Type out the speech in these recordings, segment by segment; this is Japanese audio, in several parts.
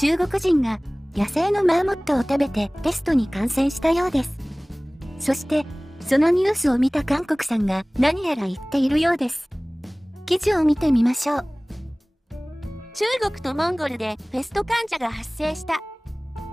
中国人が野生のマーモットを食べてペストに感染したようです。そして、そのニュースを見た韓国さんが何やら言っているようです。記事を見てみましょう。中国とモンゴルでペスト患者が発生した。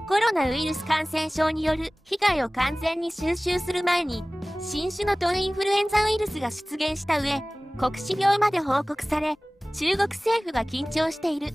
コロナウイルス感染症による被害を完全に収集する前に、新種の鳥インフルエンザウイルスが出現した上、黒死病まで報告され、中国政府が緊張している。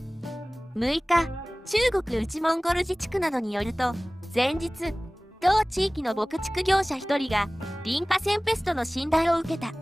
6日、中国内モンゴル自治区などによると前日同地域の牧畜業者1人がリンパ腺ペストの診断を受けた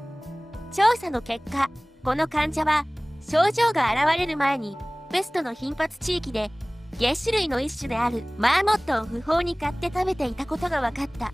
調査の結果この患者は症状が現れる前にペストの頻発地域で月種類の一種であるマーモットを不法に買って食べていたことが分かった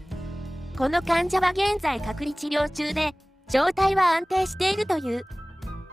この患者は現在隔離治療中で状態は安定しているという。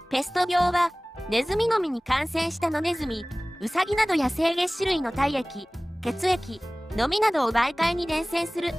ペスト病はネズミのみに感染した野ネズミウサギなど野生月種類の体液血液のみなどを媒介に伝染する。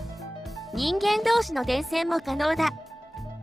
人間同士の伝染も可能だ。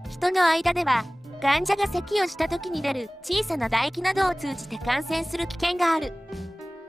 人の間では患者が咳をした時に出る小さな唾液などを通じて感染する危険がある。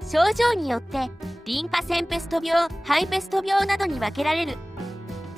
症状によってリンパ腺ペスト病ハイペスト病などに分けられる。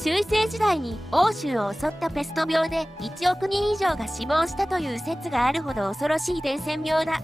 中世時代に欧州を襲ったペスト病で1億人以上が死亡したという説があるほど恐ろしい伝染病だ。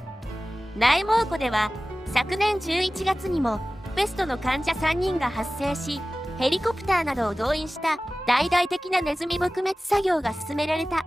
内蒙古では昨年11月にもペストの患者3人が発生しヘリコプターなどを動員した大々的なネズミ撲滅作業が進められた。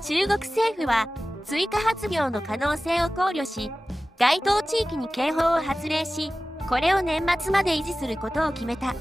中国政府は追加発病の可能性を考慮し該当地域に警報を発令しこれを年末まで維持することを決めた。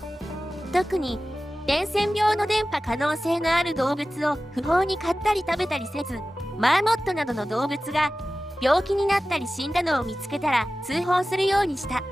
特に伝染病の伝播可能性のある動物を不法に買ったり食べたりせずマーモットなどの動物が病気になったり死んだのを見つけたら通報するようにした。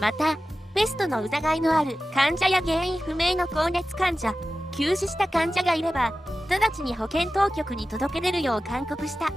またペストの疑いのある患者や原因不明の高熱患者急死した患者がいれば直ちに保健当局に届け出るよう勧告した。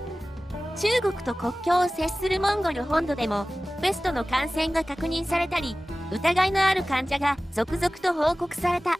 中国と国境を接するモンゴル本土でもペストの感染が確認されたり疑いのある患者が続々と報告された。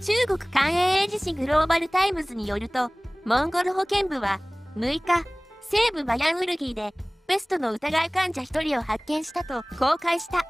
中国官営英字紙グローバルタイムズによるとモンゴル保健部は6日西部バヤンウルギーでペストの疑い患者1人を発見したと公開した。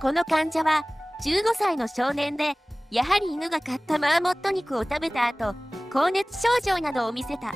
この患者は15歳の少年でやはり犬が飼ったマーモット肉を食べた後高熱症状などを見せた。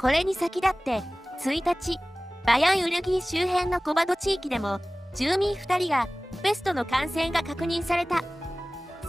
これに先立って1日バヤンウルギー周辺の小窓地域でも住民2人がペストの感染が確認された。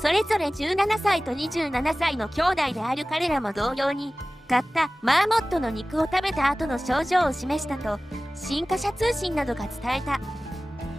それぞれ17歳と27歳の兄弟である彼らも同様に買ったマーモットの肉を食べた後の症状を示したと新華社通信などが伝えた。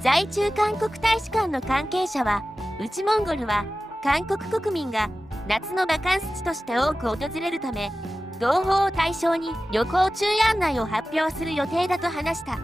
在中韓国大使館の関係者は内モンゴルは韓国国民が夏のバカンス地として多く訪れるため同胞を対象に旅行注意案内を発表する予定だと話した。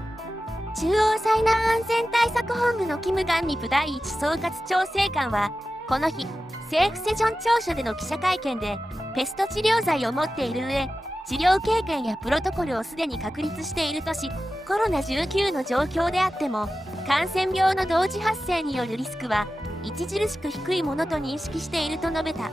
中央災難安全対策本部のキム・ガンミプ第一総括調整官はこの日政府セジョン庁舎での記者会見でペスト治療剤を持っている上治療経験やプロトコルをすでに確立しているとしコロナ19の状況であっても感染病の同時発生によるリスクは著しく低いものと認識していると述べた。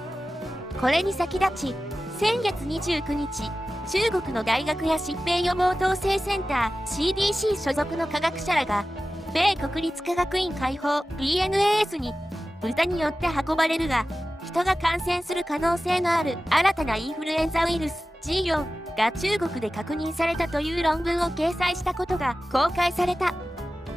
これに先立ち先月29日中国の大学や疾病予防統制センター CDC 所属の科学者らが米国立科学院解放 PNAS に豚によって運ばれるが人が感染する可能性のある新たなインフルエンザウイルス G4 が中国で確認されたという論文を掲載したことが公開された。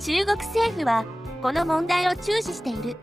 中国政府はこの問題を注視している。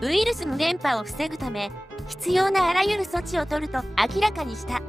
ウイルスの伝播を防ぐため必要なあらゆる措置を取ると明らかにした。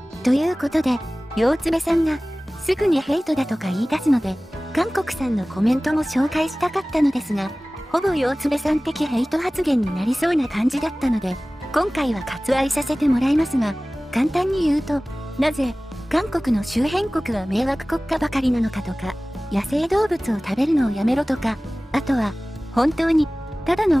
ということで両爪さんがすぐにヘイトだとか言い出すので韓国さんのコメントも紹介したかったのですがほぼ腰つべさん的ヘイト発言になりそうな感じだったので、今回は割愛させてもらいますが、簡単に言うと、なぜ、韓国の周辺国は迷惑国家ばかりなのかとか、野生動物を食べるのをやめろとか、あとは、本当に、ただの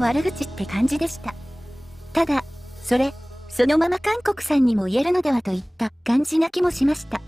悪口って感じでした。ただ、それ、そのまま韓国さんにも言えるのではといった感じな気もしました。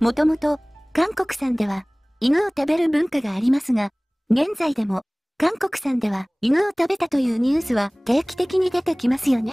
もともと、韓国さんでは、犬を食べる文化がありますが、現在でも韓国産では犬を食べたというニュースは定期的に出てきますよね。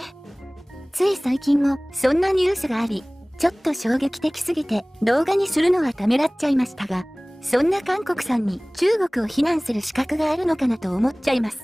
つい最近もそんなニュースがあり、ちょっと衝撃的すぎて動画にするのはためらっちゃいましたが、そんな韓国さんに中国を非難する資格があるのかなと思っちゃいます。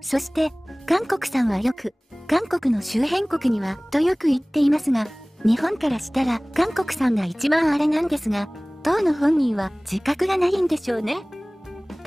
そして、韓国さんはよく、韓国の周辺国にはとよく言っていますが、日本からしたら韓国さんが一番あれなんですが、当の本人は自覚がないんでしょうね。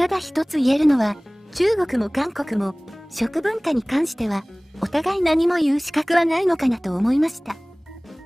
ただ一つ言えるのは、中国も韓国も食文化に関してはお互い何も言う資格はないのかなと思いました。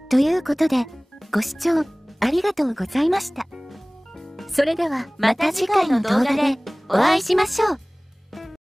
ということで、ご視聴ありがとうございました。それではまた次回の動画でお会いしましょう。